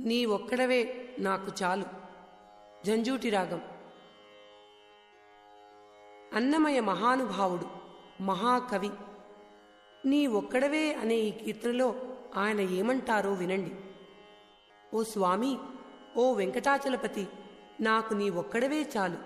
నీ ఒక్కడవే నాకు చాలు. జంజూటి రాగం. అన్నమయ మహానుభావుడు మహాకవి. నీ ఒక్కడవే అనే ఈ కీర్తనలో ఆయన ఏమంటారో వినండి. ఓ స్వామి ఓ వెంకటాచలపతి నాకు నీ ఒక్కడవే చాలు.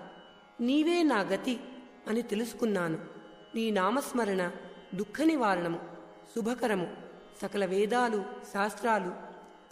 నీవే నా గతి అని తెలుసుకున్నాను. నీ నామస్మరణ దుఃఖ నివారణము శుభకరము సకల వేదాలు శాస్త్రాలు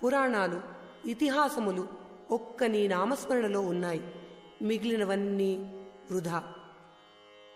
పురాణాలు ఇతిహాసములు ఒక్క నీ నామస్మరణలో ఉన్నాయి. మిగిలినవన్నీ వృధా.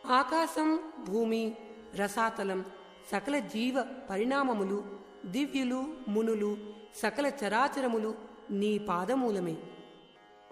ఆకాశం భూమి రసాతలం సకల జీవ పరిణామములు దివ్యులు మునులు సకల చరాచరములు నీ పాదమూలమే.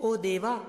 ఓ దేవా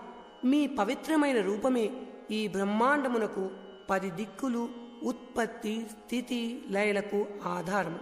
మీ పవిత్రమైన రూపమే ఈ బ్రహ్మాండమునకు పది దిక్కులు ఉత్పత్తి స్థితి లయలకు ఆధారము.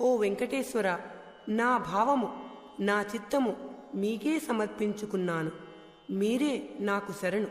ఓ వెంకటేశ్వర నా భావము నా చిత్తము మీకే సమర్పించుకున్నాను. మీరే నాకు శరణు.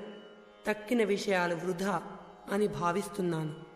తక్కిన విషయాలు వృధా అని భావిస్తున్నాను.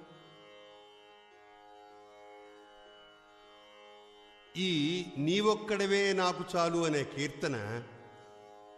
ఈ నీవొక్కడవే నాకు చాలు అనే కీర్తన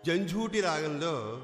జంఝూటి రాగంలో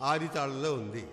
ఆదితాళంలో ఉంది.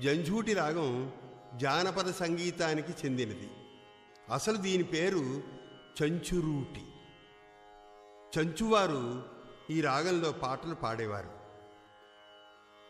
జంఝూటి రాగం జానపద సంగీతానికి చెందినది. అసలు దీని పేరు చంచురూటి. చంచువారు ఈ రాగంలో పాటలు పాడేవారు.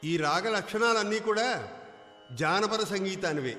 ఈ రాగ లక్షణాలన్నీ కూడా జానపద సంగీతానివే.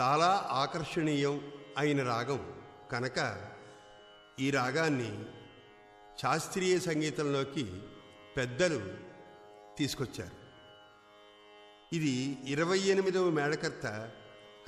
చాలా ఆకర్షణీయం అయిన రాగం. కనుక ఈ రాగాన్ని శాస్త్రీయ సంగీతంలోకి పెద్దలు తీసుకొచ్చారు. ఇది ఇరవై ఎనిమిదవ మేళకర్త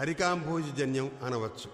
హరికాంభోజజన్యం అనవచ్చు.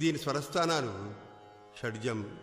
దీని స్వరస్థానాలు షడ్జం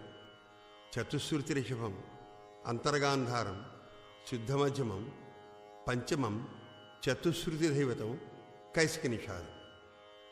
చతుశ్రుతి రిషభం అంతర్గాంధారం శుద్ధమధ్యమం పంచమం చతుశ్రుతి దైవతం కైసిక నిషాదం.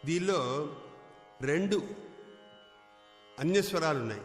దీనిలో రెండు అన్యస్వరాలు ఉన్నాయి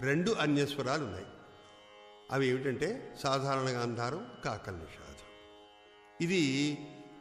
రెండు అన్యస్వరాలు ఉన్నాయి అవి ఏమిటంటే సాధారణ గాంధారం కాకల్ నిషాదం. ఇది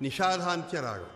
నిషాదాంత్య రాగం.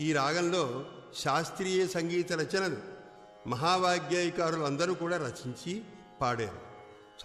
ఈ రాగంలో శాస్త్రీయ సంగీత రచనలు మహావాగ్యాయకారులు అందరూ కూడా రచించి పాడారు.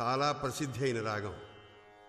చాలా ప్రసిద్ధి అయిన రాగం.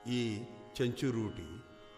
ఈ చెంచురూటి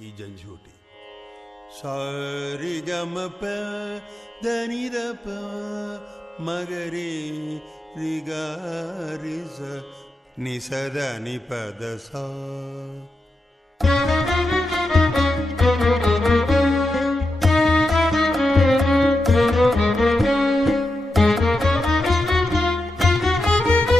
ఈ జంఝూటి. సారిగమప ధనిరప మగరే రిగారిస నిసద నిపద సా.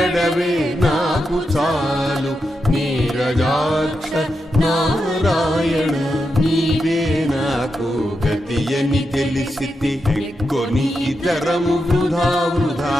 ఒక్కడవే నాకు చాలు. నీరజాక్ష నారాయణ నీవే నాకు గతియని తెలిసితే కొని ఇతరము వృధా వృధా.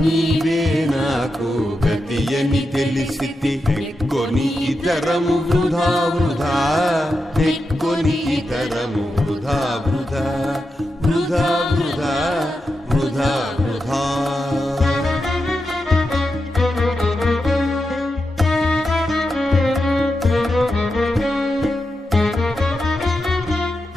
నీవే నాకు గతియని తెలిసితే కొని ఇతరము వృధా వృధా. కొని ఇతరము వృధా వృధా.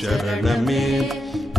చరణమే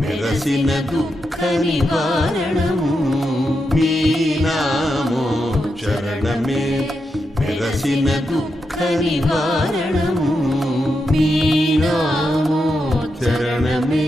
మెరసిన దుఃఖ నివారణము మీ నామో చరణమే మెరసిన దుఃఖ నివారణము మీ నామో చరణమే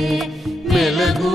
మెలగు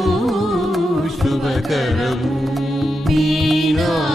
శుభకరము మీ నామో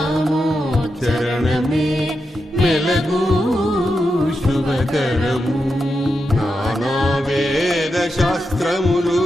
శాస్త్రములు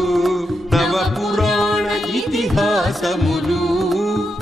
నవ పురాణ ఇతిహాసములు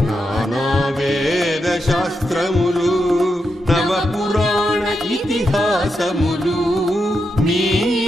నానా వేద శాస్త్రములు నవ పురాణ ఇతిహాసములు మీ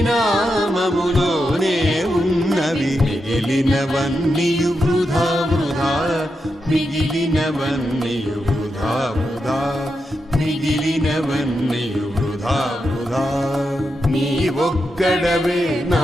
నామములోనే ఉన్నవి. మిగిలినవన్నీయు వృధా వృధా మిగిలినవన్నీయు వృధా వృధా మిగిలినవన్నీయు వృధా వృధా. నీ ఒక్కడవే నా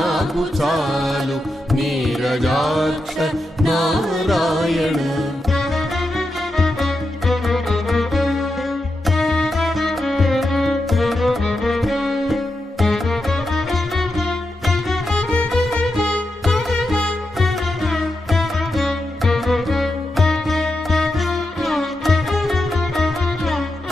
నీరజాక్ష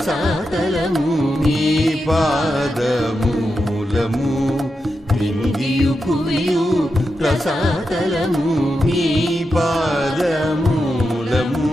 ప్రసాదలము నీ పాదమూలము నిందియు భువియు ప్రసాదలము నీ పాదమూలము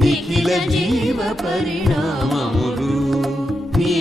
నిఖిల జీవ పరిణామములు నీ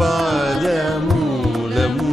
పాదమూలము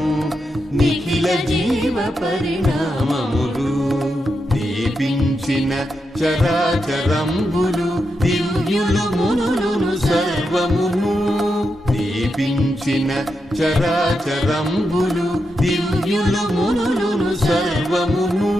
నిఖిల జీవ పరిణామ దీపించిన చరాచరంబులు దివ్యులు మునులును సర్వమును. దీపించిన చరాచరంబులు దివ్యులు మునులును సర్వమును.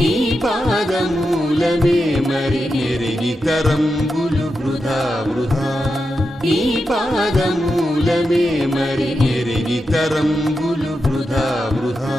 ఈ పాదమూలమే మరి ఎరిగి తరంబులు వృధా వృధా. ఈ పాదమూలమే మరి ఎరిగి తరంబులు వృధా వృధా.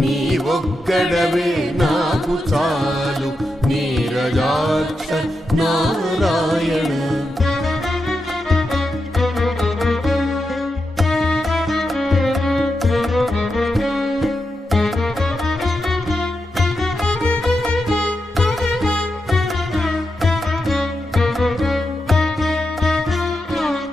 నీ ఒక్క ఒక్కడవే నాకు చాలు. నీరజాక్ష నారాయణ.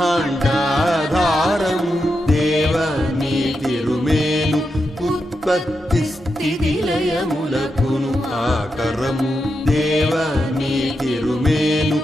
బ్రహ్మాండాధారం దేవ నీ తిరుమేను ఉత్పత్తి స్థితి లయములకును ఆకరము దేవ నీ తిరుమేను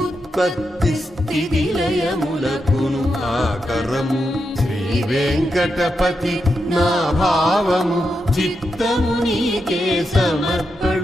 ఉత్పత్తి స్థితి లయములకును ఆకరము శ్రీ వెంకటపతి నా భావము చిత్తము నీకే సమర్పణ.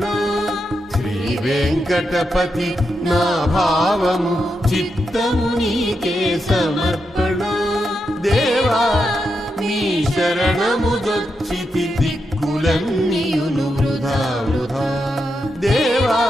వెంకటపతి నా భావము చిత్తము నీకే సమర్పణ. దేవా నీ శరణము దొచ్చితి దిక్కులన్నీయును వృధా వృధా. దేవా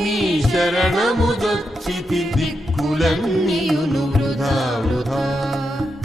నీ శరణము దొచ్చితి దిక్కులన్నీయును వృధా వృధా.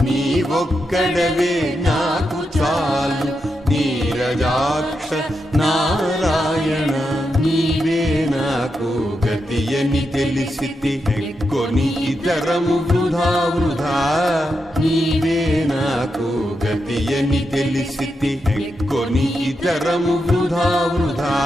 నీ ఒక్కడవే నాకు చాలు నీరజాక్ష నారాయణ. గతి అని తెలిసితి కొని ఇతరము వృధా వృధా. నీవే నాకు గతి అని తెలిసితి కొని ఇతరము వృధా వృధా.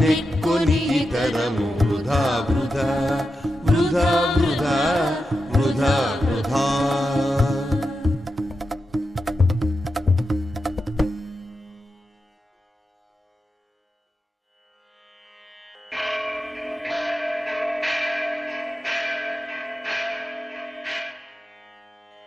నెక్కొని ఇతరము వృధా వృధా. వృధా వృధా వృధా వృధా.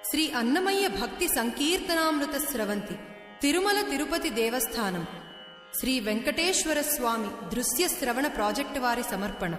శ్రీ అన్నమయ్య భక్తి సంకీర్తనామృత స్రవంతి తిరుమల తిరుపతి దేవస్థానం. శ్రీ వెంకటేశ్వర స్వామి దృశ్య శ్రవణ ప్రాజెక్టు వారి సమర్పణ.